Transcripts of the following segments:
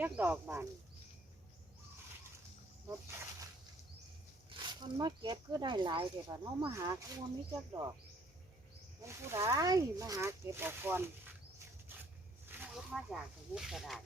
จักดอกบานรถคนมาเก็บคือได้หลายแต่ว่าน้องมาหาคือว่ามีจักดอกมันผู้ใดมาหาเก็บออกก่อนรถมาจากจะยึดกระดาษ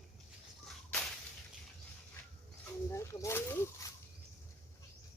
มันได้กระบวนนี้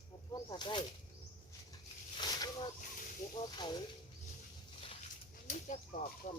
ขอบคุณผัดได้ที่ว่าเก็บเอาไผ่มีจักดอกก่อน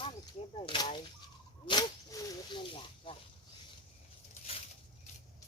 เขามาเนี่ยเก็บได้หลายลูกนี่เฮ็ดมันอยากจ้ะ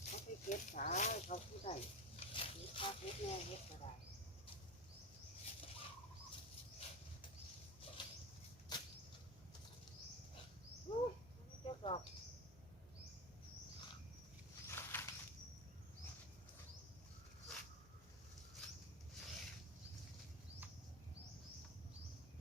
เขาไปเก็บขาเขาที่ได้เก็บข้าวเก็บแม่เฮ็ดก็ได้อู้มันเจ้าดอก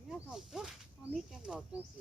เนี่ยสองตัว มันมีเจ้าดอกจังสิ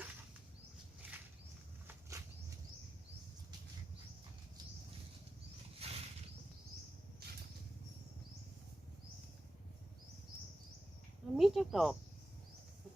มันมีจักดอก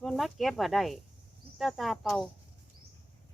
คนมาเก็บอะได้ตาตาเป่า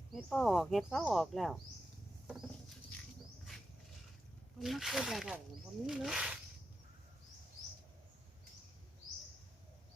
เห็ดก็ออกเห็ดก็ออกแล้วคนมาเก็บอะได้บนนี้เลย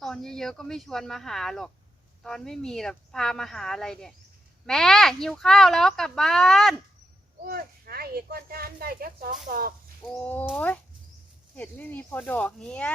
ตอนเยอะๆก็ไม่ชวนมาหาหรอก ตอนไม่มีแบบพามาหาอะไรเนี่ย แม่หิวข้าวแล้วกลับบ้าน โอ้ยหาอีกก้อนจานได้จักสองดอก โอ้ยเห็ดไม่มีพอดอกเนี้ย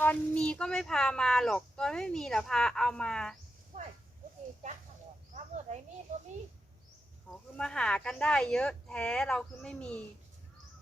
ตอนมีก็ไม่พามาหรอก ตอนไม่มีแหละพาเอามาโอ้ยก็ดีจักเอาดอกถ้าเมื่อไหรมีก็มีเขาคือมาหากันได้เยอะแท้เราคือไม่มี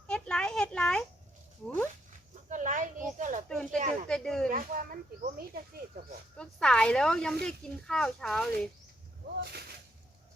เห็ดไรเห็ดไรหูยมันก็ไล่ลีก็ละตื่นแต่ดึกแต่ดื่น จักว่ามันสิบ่มีจักายแล้วยังไม่ได้กินข้าวเช้าเลยโอ้ย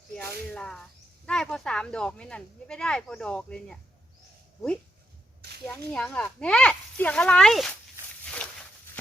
เสียเวลา ได้พอสามดอกไหมนั่นนี่ไม่ได้พอดอกเลยเนี่ยอุ้ยเสียงเหียงล่ะแม่เสียงอะไร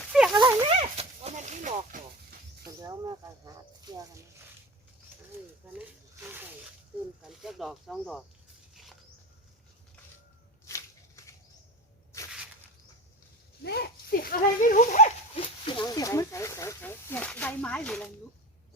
เสียงอะไรแม่ว่ามันที่หลอกดอกเดี๋ยวแม่ก็หาเที่ยวกันนะเอาอีกกันนะเอาไปตื่นกันจักดอกสองดอกแม่เสียงอะไรไม่รู้แม่ เสียงเสียงใสมันเสียงใบไม้หรืออะไรไม่รู้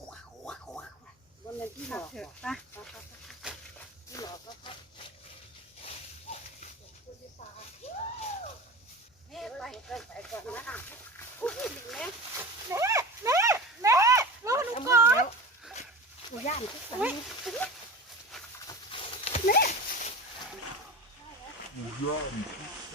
ว่ามันที่หลอกเถอะอกไปที่หลอกก็แม่ไปไปก่อนนะแม่แม่แม่แม่รอหนูก่อนหนูย่านทุกคนแม่แล้วแ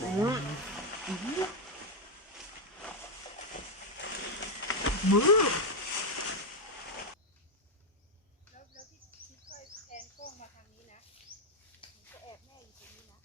ล้วที่ที่ค่อยแทนกล้อง มาทางนี้นะมันก็อดแม่อยู่ตรงนี้นะ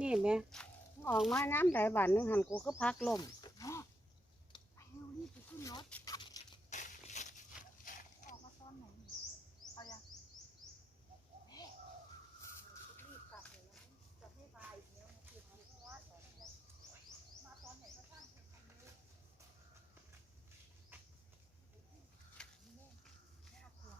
นี่แม่ออกมาน้ำไหลบานนึงหันกูก็พักลมไปเร็วรีบไปขึ้นรถ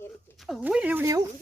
เลยแวบลงมาเลย เห็นสิ โอ้ยเร็วเร็ว มัน